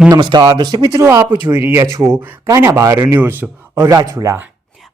નમસ્કાર, દર્શક મિત્રો, આપ જોઈ રહ્યા છો કાના બાર ન્યૂઝ રાજુલા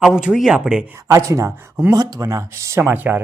આવું જોઈએ આપણે આજના મહત્વના સમાચાર.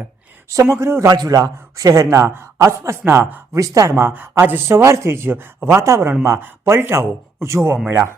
સમગ્ર રાજુલા શહેરના આસપાસના વિસ્તારમાં આજ સવારથી જ વાતાવરણમાં પલટાઓ જોવા મળ્યા.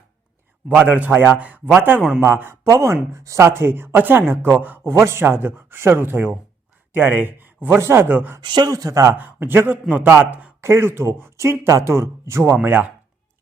વાદળછાયા વાતાવરણમાં પવન સાથે અચાનક વરસાદ શરૂ થયો. ત્યારે વરસાદ શરૂ થતાં જગતનો તાત ખેડૂતો ચિંતાતુર જોવા મળ્યા.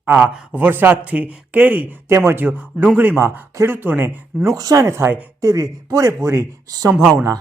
આ વરસાદથી કેરી તેમજ ડુંગળીમાં ખેડૂતોને નુકસાન થાય તેવી પૂરેપૂરી સંભાવના.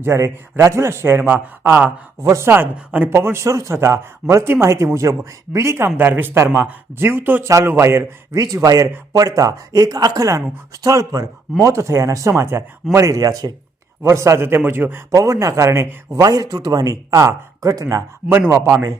જ્યારે રાજુલા શહેરમાં આ વરસાદ અને પવન શરૂ થતાં મળતી માહિતી મુજબ બીડી કામદાર વિસ્તારમાં જીવતો ચાલુ વાયર, વીજ વાયર પડતા એક આખલાનું સ્થળ પર મોત થયાના સમાચાર મળી રહ્યા છે. વરસાદ તેમજ પવનના કારણે વાયર તૂટવાની આ ઘટના બનવા પામેલ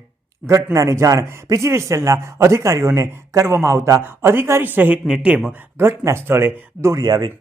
ઘટનાની જાણ પીજીવી સેલના અધિકારીઓને કરવામાં આવતા અધિકારી સહિતની ટીમ ઘટના સ્થળે દોડી આવી.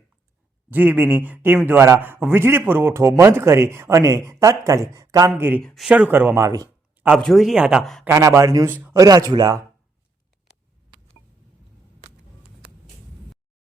જીઈબીની ટીમ દ્વારા વીજળી પુરવઠો બંધ કરી અને તાત્કાલિક કામગીરી શરૂ કરવામાં આવી. આપ જોઈ રહ્યા હતા કાનાબાર ન્યૂઝ રાજુલા.